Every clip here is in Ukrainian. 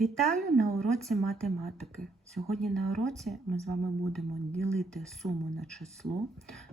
Вітаю на уроці математики. Сьогодні на уроці ми з вами будемо ділити суму на число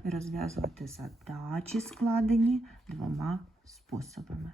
і розв'язувати задачі, складені двома способами.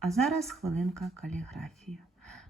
А зараз хвилинка каліграфії.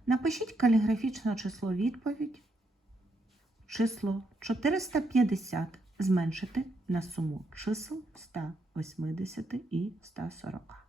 Напишіть каліграфічне число відповідь. Число 450 зменшити на суму чисел 180 і 140.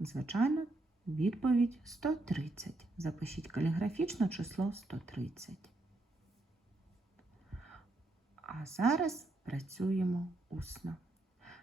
Звичайно, відповідь 130. Запишіть каліграфічно число 130. А зараз працюємо усно.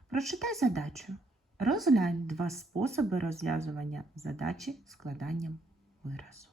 Прочитай задачу. Розглянь два способи розв'язування задачі складанням виразу.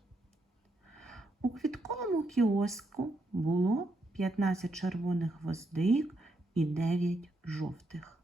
У квітковому кіоску було 15 червоних гвоздик і 9 жовтих.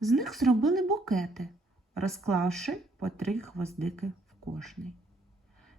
З них зробили букети, розклавши по три гвоздики в кожний.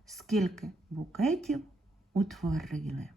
Скільки букетів утворили?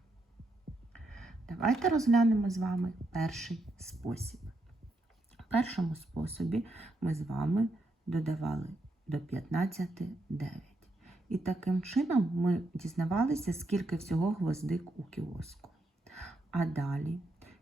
Давайте розглянемо з вами перший спосіб. В першому способі ми з вами додавали до 15 9. І таким чином ми дізнавалися, скільки всього гвоздик у кіоску. А далі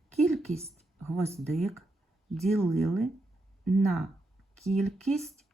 кількість гвоздик ділили на кількість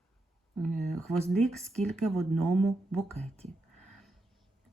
е, гвоздик, скільки в одному букеті.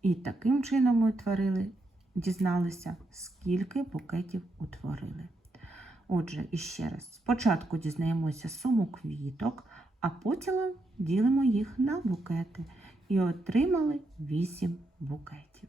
І таким чином ми утворили, дізналися, скільки букетів утворили. Отже, іще раз, спочатку дізнаємося суму квіток, а потім ділимо їх на букети і отримали 8 букетів.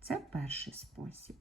Це перший спосіб.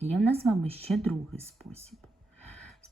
Є в нас з вами ще другий спосіб.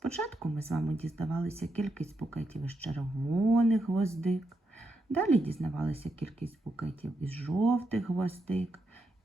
Спочатку ми з вами дізнавалися кількість букетів із червоних гвоздик, далі дізнавалися кількість букетів із жовтих гвоздик,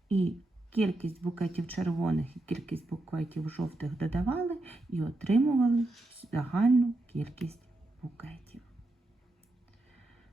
і кількість букетів червоних і кількість букетів жовтих додавали і отримували загальну кількість букетів.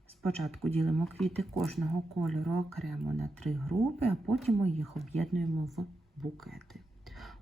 Спочатку ділимо квіти кожного кольору окремо на три групи, а потім ми їх об'єднуємо в букети.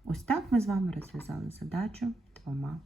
Ось так ми з вами розв'язали задачу двома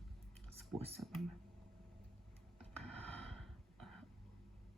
способами.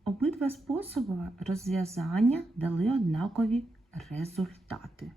Обидва способи розв'язання дали однакові результати.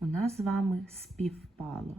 У нас з вами співпало.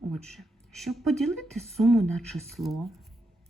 Отже, щоб поділити суму на число,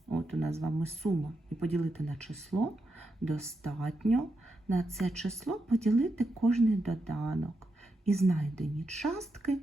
от у нас з вами сума, і поділити на число, достатньо на це число поділити кожний доданок і знайдені частки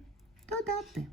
додати.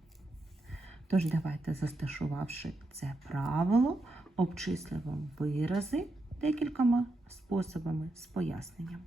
Тож давайте, засташувавши це правило, обчислюємо вирази декількома способами з поясненням.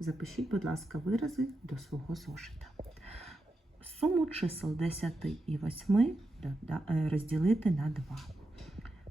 Запишіть, будь ласка, вирази до свого зошита. Суму чисел 10 і 8 розділити на 2.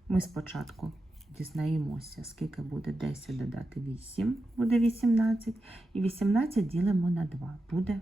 Ми спочатку дізнаємося, скільки буде 10 додати 8, буде 18, і 18 ділимо на 2, буде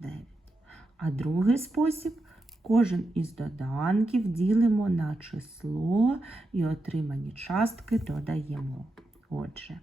9. А другий спосіб кожен із доданків ділимо на число і отримані частки додаємо. Отже,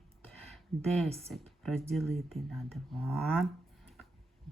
10 розділити на 2,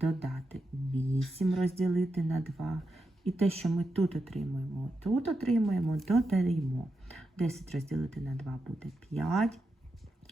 додати 8 розділити на 2. І те, що ми тут отримуємо, тут отримуємо, додаємо. 10 розділити на 2 буде 5.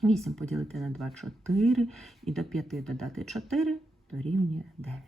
8 поділити на 2 4. І до 5 додати 4 дорівнює 9.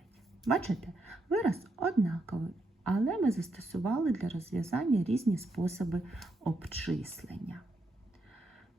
Бачите? Вираз однаковий. Але ми застосували для розв'язання різні способи обчислення.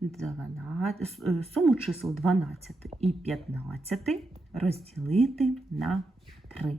12, суму чисел 12 і 15 розділити на 3.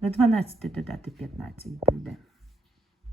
До 12 додати 15 буде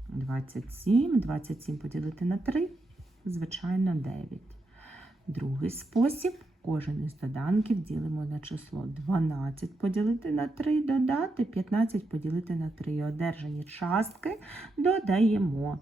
27. 27 поділити на 3, звичайно, 9. Другий спосіб. Кожен із доданків ділимо на число 12 поділити на 3, додати 15 поділити на 3. Одержані частки додаємо.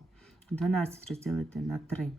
12 розділити на 3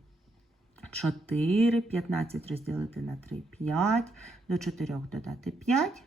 4, 15 розділити на 3 5, до 4 додати 5,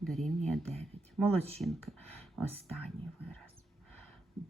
дорівнює 9. Молодчинки. Останній вираз.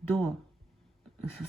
До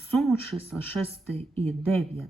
суму числа 6 і 9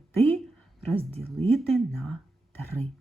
розділити на 3.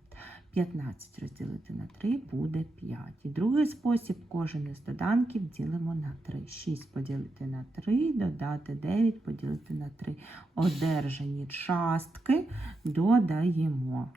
15 розділити на 3 буде 5. І другий спосіб, кожен із доданків ділимо на 3. 6 поділити на 3, додати 9 поділити на 3. Одержані частки додаємо.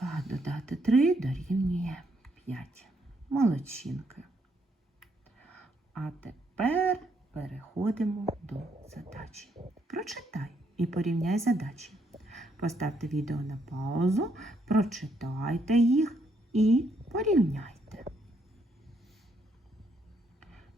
2 додати 3 дорівнює 5. Молодчинки. А тепер переходимо до задачі. Прочитай і порівняй задачі. Поставте відео на паузу, прочитайте їх і порівняйте.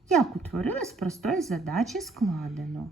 Як утворили з простої задачі складено?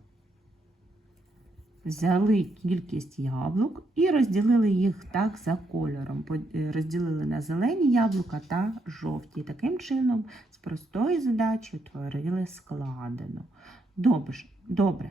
Взяли кількість яблук і розділили їх так за кольором. Е, Розділили на зелені яблука та жовті. Таким чином, з простої задачі утворили складено. Добре. Добре.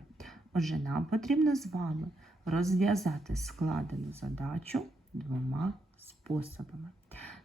Отже, нам потрібно з вами розв'язати складену задачу двома способами.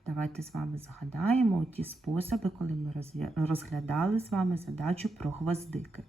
Давайте з вами згадаємо ті способи, коли ми розглядали з вами задачу про гвоздики.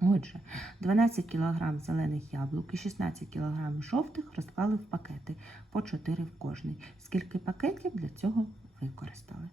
Отже, 12 кг зелених яблук і 16 кг жовтих розклали в пакети по 4 в кожний. Скільки пакетів для цього використали?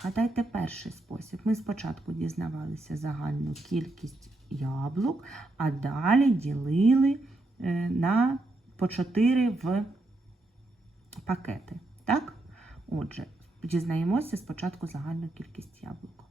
Згадайте перший спосіб. Ми спочатку дізнавалися загальну кількість яблук, а далі ділили на по 4 в пакети. Так? Отже, дізнаємося спочатку загальну кількість яблук.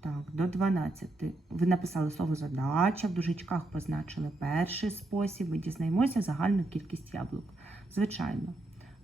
Так, до 12. Ви написали слово задача, в дужечках позначили перший спосіб. Ми дізнаємося загальну кількість яблук. Звичайно,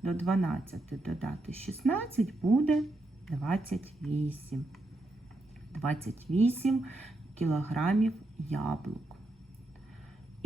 до 12 додати 16 буде 28. 28 кілограмів яблук.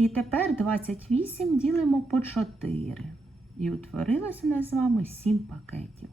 І тепер 28 ділимо по 4. І утворилося у нас з вами 7 пакетів.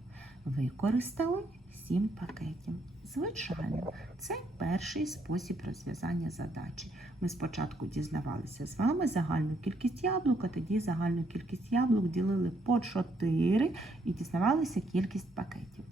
Використали 7 пакетів. Звичайно, це перший спосіб розв'язання задачі. Ми спочатку дізнавалися з вами загальну кількість яблук, а тоді загальну кількість яблук ділили по 4 і дізнавалися кількість пакетів.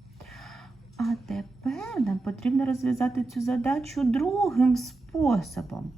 А тепер нам потрібно розв'язати цю задачу другим способом.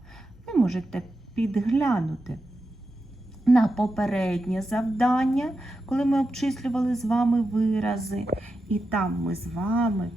Ви можете підглянути на попереднє завдання, коли ми обчислювали з вами вирази. І там ми з вами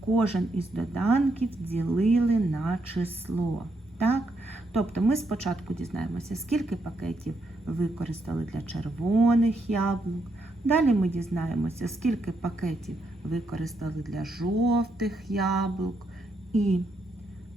кожен із доданків ділили на число. Так? Тобто ми спочатку дізнаємося, скільки пакетів використали для червоних яблук. Далі ми дізнаємося, скільки пакетів використали для жовтих яблук. І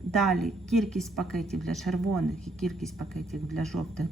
далі кількість пакетів для червоних і кількість пакетів для жовтих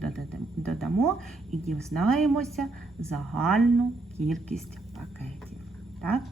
додамо і дізнаємося загальну кількість пакетів. Так?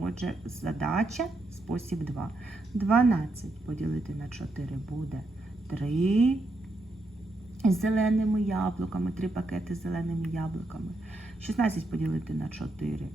Отже, задача, спосіб 2. 12 поділити на 4 буде 3 з зеленими яблуками, 3 пакети з зеленими яблуками. 16 поділити на 4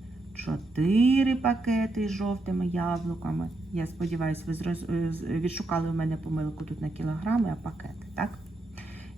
4 пакети з жовтими яблуками. Я сподіваюся, ви зроз... е, відшукали у мене помилку тут на кілограми, а пакети, так?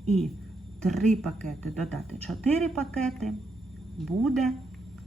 І 3 пакети додати 4 пакети буде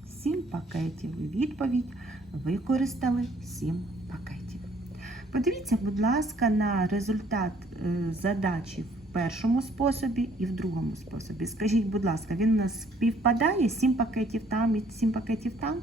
7 пакетів. І Відповідь використали 7 пакетів. Подивіться, будь ласка, на результат е, задачі в першому способі і в другому способі. Скажіть, будь ласка, він у нас співпадає? 7 пакетів там і 7 пакетів там?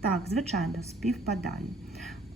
Так, звичайно, співпадає.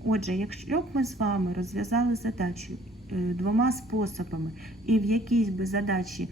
Отже, якщо б ми з вами розв'язали задачу е, двома способами, і в якійсь би задачі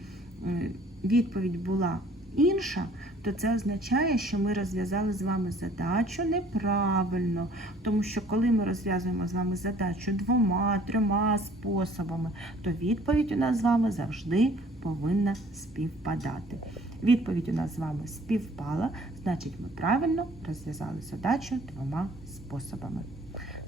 е, відповідь була інша, то це означає, що ми розв'язали з вами задачу неправильно. Тому що коли ми розв'язуємо з вами задачу двома, трьома способами, то відповідь у нас з вами завжди повинна співпадати. Відповідь у нас з вами співпала, значить ми правильно розв'язали задачу двома способами.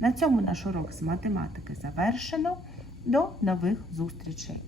На цьому наш урок з математики завершено. До нових зустрічей!